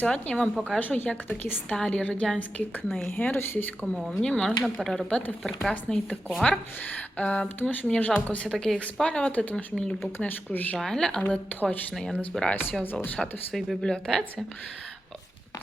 Сьогодні я вам покажу, як такі старі радянські книги російськомовні можна переробити в прекрасний декор. Е, тому що мені жалко все-таки їх спалювати, тому що мені любу книжку жаль, але точно я не збираюся його залишати в своїй бібліотеці.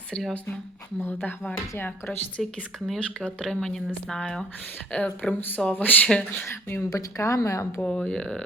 Серйозно, молода гвардія. Коротше, це якісь книжки отримані, не знаю, е, примусово ще моїми батьками або е,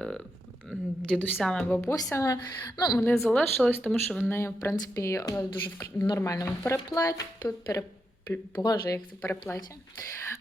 дідусями, бабусями. Ну, вони залишились, тому що вони, в принципі, е, дуже в нормальному переплеті. Боже, як це переплеті.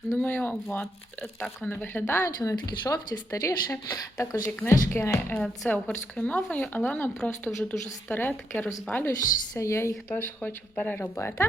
Думаю, от так вони виглядають, вони такі жовті, старіші. Також є книжки, е, це угорською мовою, але воно просто вже дуже старе, таке розвалюючеся. Я їх теж хочу переробити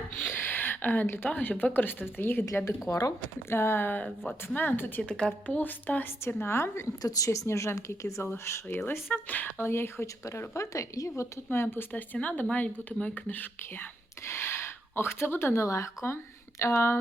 е, для того, щоб використати їх для декору. Е, От в мене тут є така пуста стіна. Тут ще сніжинки, які залишилися, але я їх хочу переробити. І от тут моя пуста стіна, де мають бути мої книжки. Ох, це буде нелегко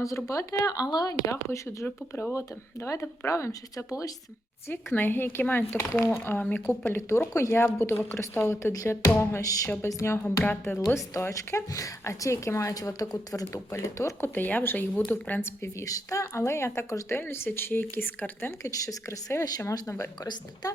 зробити, але я хочу дуже попробувати. Давайте попробуємо, що це вийде. Ці книги, які мають таку е, м'яку палітурку, я буду використовувати для того, щоб з нього брати листочки. А ті, які мають таку тверду палітурку, то я вже їх буду в принципі вішати. Але я також дивлюся, чи якісь картинки, чи щось красиве ще можна використати.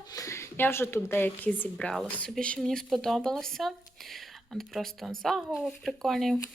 Я вже тут деякі зібрала собі, що мені сподобалося. От просто заголовок прикольний.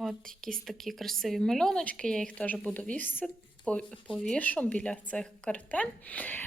От якісь такі красиві малюночки, я їх теж буду вісити, повішу біля цих картин.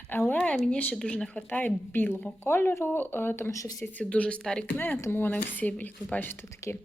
Але мені ще дуже не вистачає білого кольору, е, тому що всі ці дуже старі книги, тому вони всі, як ви бачите, такі.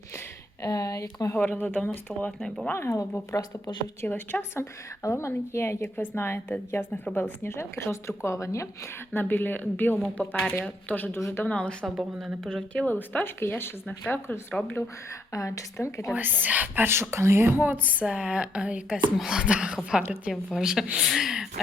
Е, Як ми говорили, давно з туалетної бумаги, або просто пожовтіли з часом. Але в мене є, як ви знаєте, я з них робила сніжинки, роздруковані на білі, білому папері. Теж дуже давно, але слава Богу, вони не пожовтіли листочки. Я ще з них також зроблю е, частинки для ось першу книгу. Це е, якась молода гвардія, боже.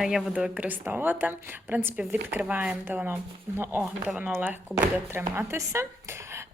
Я буду використовувати. В принципі, відкриваємо, де воно ну, о, де воно легко буде триматися.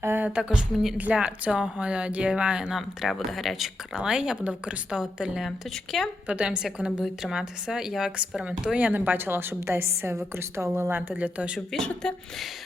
Е, Також мені для цього е, DIY нам треба буде гарячий кралей. Я буду використовувати ленточки. Подивимося, як вони будуть триматися. Я експериментую. Я не бачила, щоб десь використовували ленти для того, щоб вішати,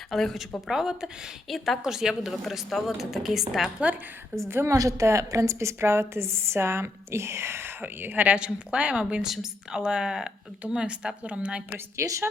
але я хочу попробувати. І також я буду використовувати такий степлер. Ви можете, в принципі, справитися е, гарячим клеєм або іншим, але думаю, степлером найпростіше.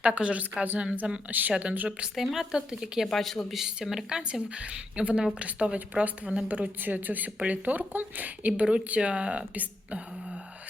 Також розказуємо ще один дуже простий метод, який я бачила в більшості американців. Вони використовують просто, вони беруть цю, всю політурку і беруть е, піс, е,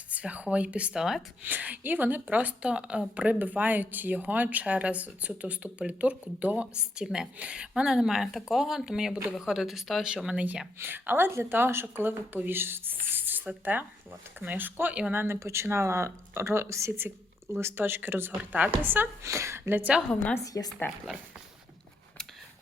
цвяховий пістолет, і вони просто е, прибивають його через цю товсту політурку до стіни. У мене немає такого, тому я буду виходити з того, що в мене є. Але для того, щоб коли ви повісите от, книжку, і вона не починала всі ці листочки розгортатися, для цього в нас є степлер.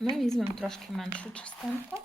Ми візьмемо трошки меншу частинку.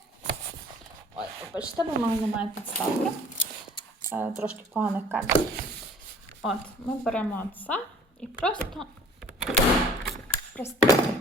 Ой, бачите, бо в мене немає підставки. Е, Трошки поганих кадрів. От, ми беремо це і просто розтягуємо.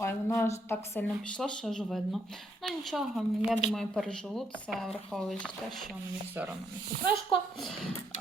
Ой, воно аж так сильно пішло, що аж видно. Ну нічого, я думаю, переживу це, враховуючи те, що мені все одно цю книжку.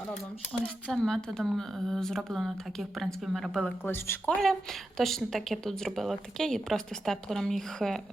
Робимо ось цим методом е, зроблено так, як в принципі ми робили колись в школі. Точно так я тут зробила таке, і просто степлером їх е,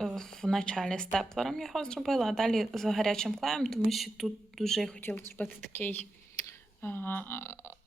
в началі степлером його зробила, а далі з гарячим клеєм, тому що тут дуже я хотіла зробити такий.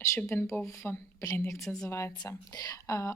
Щоб він був, блін, як це називається,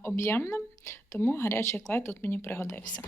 об'ємним, тому гарячий клей тут мені пригодився.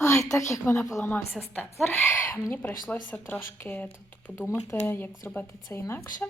Ой, так як вона поламався степлер, мені прийшлося трошки тут подумати, як зробити це інакше.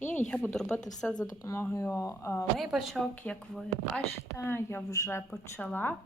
І я буду робити все за допомогою лейбочок. Як ви бачите, я вже почала.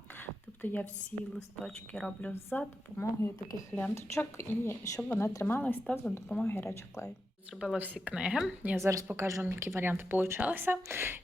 Тобто я всі листочки роблю за допомогою таких ленточок, і щоб вони тримались, та за допомогою гарячого клею. Зробила всі книги. Я зараз покажу вам, які варіанти получалися.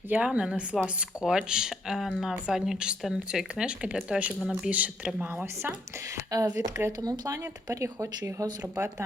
Я нанесла скотч е, на задню частину цієї книжки для того, щоб воно більше трималося е, в відкритому плані. Тепер я хочу його зробити.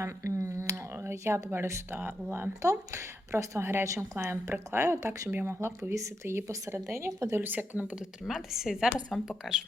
Я добавлю сюди ленту, просто гарячим клеєм приклею, так, щоб я могла повісити її посередині. Подивлюся, як воно буде триматися, і зараз вам покажу.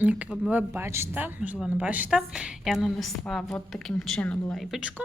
Як ви бачите, можливо, не бачите, я нанесла от таким чином лейбочку.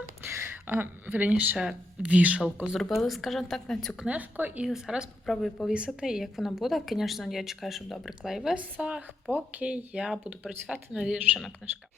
Верніше, вішалку зробили, скажімо так, на цю книжку. І зараз спробую повісити, як воно буде. Звісно, я чекаю, щоб добре клей висох, поки я буду працювати над іншими книжками.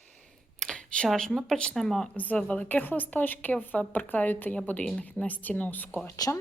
Що ж, ми почнемо з великих листочків. Приклеювати я буду їх на стіну скотчем.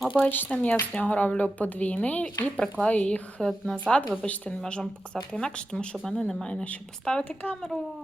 Обичним я з нього роблю подвійний і приклею їх назад. Вибачте, не можу вам показати інакше, тому що в мене немає на що поставити камеру.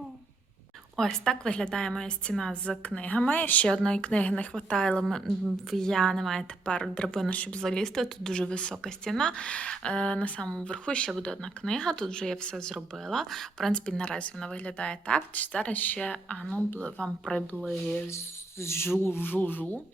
Ось так виглядає моя стіна з книгами. Ще одної книги не вистачає, я не маю тепер драбину, щоб залізти. Тут дуже висока стіна. Е, На самому верху ще буде одна книга, тут вже я все зробила. В принципі, наразі вона виглядає так. Зараз ще а, ну, бл- вам приближу. жу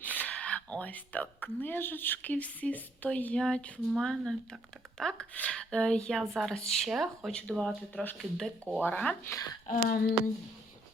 Ось так. Книжечки всі стоять в мене. Так, так, так. Е, Я зараз ще хочу додати трошки декора. Ем,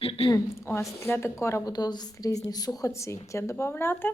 Ось для декора буду різні сухоцвіття додати.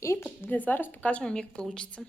І зараз покажемо, вам, як вийде.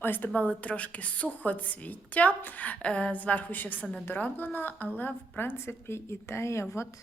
Ось додали трошки сухоцвіття. Е, Зверху ще все не дороблено, але в принципі ідея от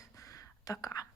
така.